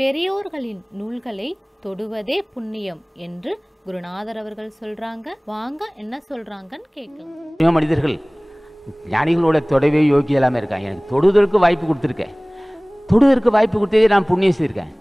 பெரியோர்களின் நூல்களை தொடுவதே புண்ணியம் என்று குருநாதர் அவர்கள் சொல்றாங்க. வாங்க என்ன சொல்றாங்கன்னு கேட்கலாம். மனிதர்கள் ஞானிகளோட தொடவே யோகி எல்லாமே இருக்காங்க. எனக்கு தொடுதற்கு வாய்ப்பு கொடுத்துருக்கேன். தொடுதற்கு வாய்ப்பு கொடுத்ததே நான் புண்ணியம் செய்திருக்கேன்.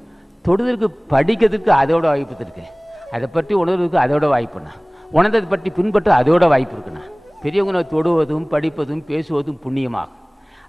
தொடுதற்கு படிக்கிறதுக்கு அதோட வாய்ப்பு இருக்கேன் அதை பற்றி உணர்வதற்கு அதோட வாய்ப்புண்ணா உணர்ந்ததை பற்றி பின்பற்ற அதோட வாய்ப்பு இருக்குண்ணா. பெரியவங்களை தொடுவதும் படிப்பதும் பேசுவதும் புண்ணியமாகும்.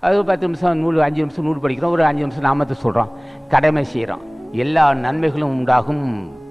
அது ஒரு பத்து நிமிஷம் நூல் அஞ்சு நிமிஷம் நூல் படிக்கிறோம். ஒரு அஞ்சு நிமிஷம் நாமத்தை சொல்கிறோம் கடமை செய்கிறோம் எல்லா நன்மைகளும் உண்டாகும்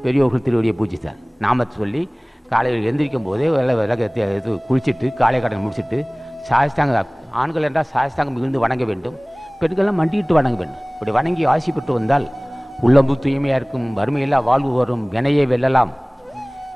பெரியோர்கள் திருவடியை பூஜித்தார். நாமத்தை சொல்லி காலையில் எந்திரிக்கும் போதே வில விலக இது குளிச்சுட்டு காலை கடன் முடிச்சுட்டு சாஸ்தாங்க ஆண்கள் என்றால் சாஸ்தாங்க மிகுந்து வணங்க வேண்டும். பெண்கள்லாம் மண்டிட்டு வணங்க வேண்டும். இப்படி வணங்கி ஆசி பெற்று வந்தால் உள்ளம்பு தூய்மையாக இருக்கும் வறுமையில்லா வாழ்வு வரும் வினையை வெல்லலாம்.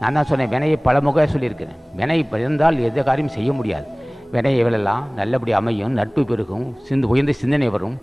நான் தான் சொன்னேன் வினையை பல முக சொல்லியிருக்கிறேன். வினை இருந்தால் எந்த காரியம் செய்ய முடியாது. வினையை நல்லபடி அமையும் நட்பு பெருகும் சிந்து உயர்ந்த சிந்தனை வரும்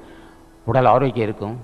உடல் ஆரோக்கியம் இருக்கும்.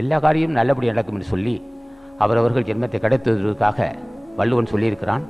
எல்லா காரியமும் நல்லபடி நடக்கும் என்று சொல்லி அவரவர்கள் ஜென்மத்தை கிடைத்ததற்காக வள்ளுவன் சொல்லியிருக்கிறான்.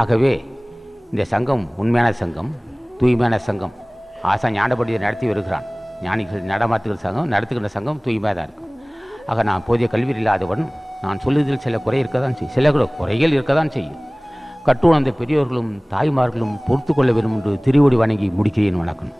ஆகவே இந்த சங்கம் உண்மையான சங்கம் தூய்மையான சங்கம். ஆசா ஞானபடியை நடத்தி வருகிறான். ஞானிகள் நடமாத்துகிற சங்கம் நடத்துகின்ற சங்கம் தூய்மையாக தான் இருக்கும். ஆக நான் போதிய கல்வி இல்லாதவன் நான் சொல்லுவதில் சில குறை இருக்க தான் செய்யும். சில கூட குறைகள் இருக்க தான் செய்யும். கற்றுணர்ந்த பெரியோர்களும் தாய்மார்களும் பொறுத்து கொள்ள வேண்டும் என்று திருவடி வணங்கி முடிக்கிறேன் வணக்கம்.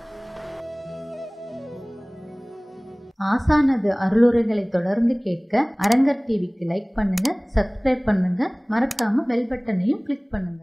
ஆசானது அருளுரைகளை தொடர்ந்து கேட்க அரங்கர் டிவிக்கு லைக் பண்ணுங்க சப்ஸ்கிரைப் பண்ணுங்க. மறக்காம பெல் பட்டனையும் கிளிக் பண்ணுங்க.